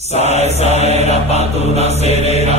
Sai sai ra pa tu na se re ra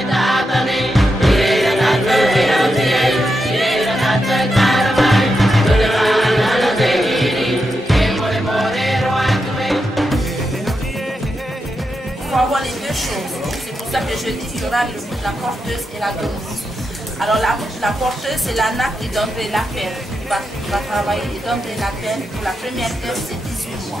Alors la, la porteuse, c'est la nappe qui donnerait l'appel. Il va, il va travailler et donnerait l'appel. Pour la première pierre, c'est 18 mois.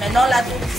Maintenant,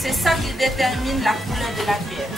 c'est ça qui détermine la couleur de la pierre.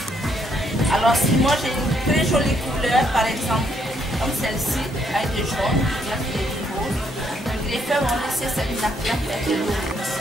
Alors si moi j'ai une très jolie couleur, par exemple, comme celle-ci, avec du jaune, là qui est du rose, le greffeur va laisser cette nappe-là être rose.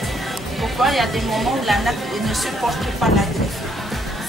Pourquoi? Il y a des moments où la nappe ne supporte pas la greffe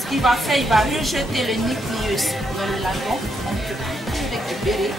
Ce qu'il va faire, il va rejeter le nucléus dans le lagon, on ne peut récupérer.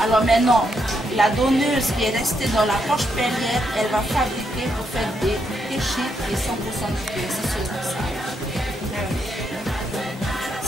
Alors maintenant, la donneuse qui est restée dans la poche pellière, elle va fabriquer pour faire des déchets et 100% de pièces. C'est.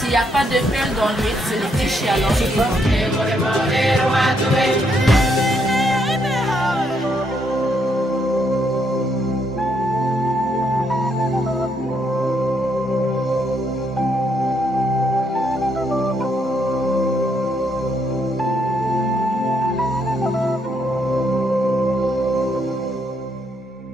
S'il n'y a pas de perles dans l'huile, c'est le péché alors. il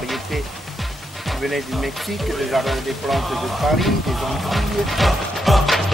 variétés venaient du Mexique, des, ar- des plantes de Paris, des Antilles.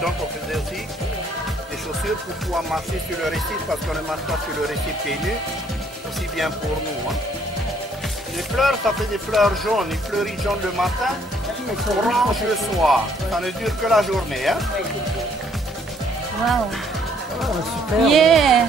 Donc on faisait aussi des chaussures pour pouvoir marcher sur le récif parce qu'on ne marche pas sur le récif pieds aussi bien pour nous. Des fleurs jaunes, ils fleurissent jaune le matin, orange le soir. Ça ne dure que la journée. Hein. Wow. Yeah.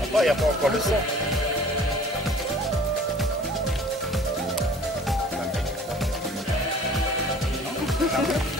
Là-bas, il n'y a pas encore le son. Bravo Encore,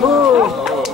fort.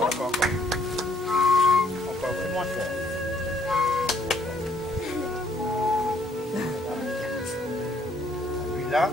Puis là,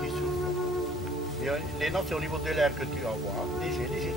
tu souffles. Les notes, c'est au niveau de l'air que tu envoies, léger.